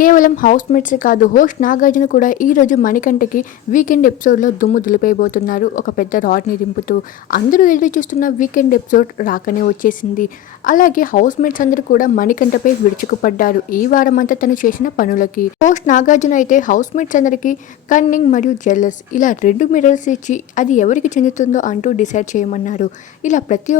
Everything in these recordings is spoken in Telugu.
కేవలం హౌస్ మేట్స్ కాదు హోస్ట్ నాగార్జున కూడా ఈ రోజు మణికంఠకి వీకెండ్ ఎపిసోడ్లో దుమ్ము దులిపైపోతున్నారు ఒక పెద్ద రాడ్ని దింపుతూ అందరూ ఎదురు చూస్తున్న వీకెండ్ ఎపిసోడ్ రాకనే వచ్చేసింది. అలాగే హౌస్ మేట్స్ అందరూ కూడా మణికంఠపై విడుచుకుపడ్డారు ఈ వారం అంతా తను చేసిన పనులకి. హోస్ట్ నాగార్జున అయితే హౌస్ మేట్స్ అందరికీ కన్నింగ్ మరియు జెల్లస్ ఇలా రెండు మిర్రర్స్ ఇచ్చి అది ఎవరికి చెందుతుందో అంటూ డిసైడ్ చేయమన్నారు. ఇలా ప్రతి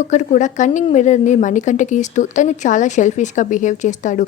ఒక్కరు కూడా కన్నింగ్ మిర్రర్ని మణికంఠకి ఇస్తూ తను చాలా షెల్ఫిష్గా బిహేవ్ చేస్తాడు.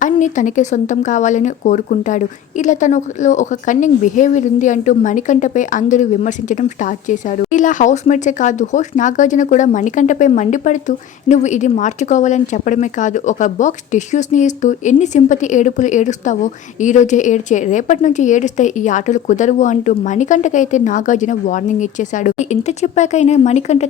అన్ని తనకే సొంతం కావాలని కోరుకుంటాడు. ఇలా తనలో ఒక కన్నింగ్ బిహేవియర్ ఉంది అంటూ మణికంఠపై అందరూ విమర్శించడం స్టార్ట్ చేశారు. ఇలా హౌస్ మేట్సే కాదు హోస్ట్ నాగార్జున కూడా మణికంఠపై మండిపడుతూ నువ్వు ఇది మార్చుకోవాలని చెప్పడమే కాదు ఒక బాక్స్ టిష్యూస్ని ఇస్తూ ఎన్ని సింపతి ఏడుపులు ఏడుస్తావో ఈ రోజే ఏడ్చే రేపటి నుంచి ఏడుస్తే ఈ ఆటలు కుదరవు అంటూ మణికంఠకైతే నాగార్జున వార్నింగ్ ఇచ్చేశాడు. ఇంత చెప్పాకైనా మణికంఠ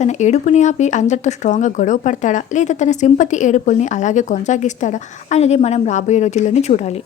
తన ఏడుపుని ఆపి అందరితో స్ట్రాంగ్గా గొడవ పడతాడా? లేదా తన సింపతి ఏడుపుల్ని అలాగే కొనసాగిస్తాడా? అనేది మనం రాబోయే రోజుల్లోనే చూడాలి.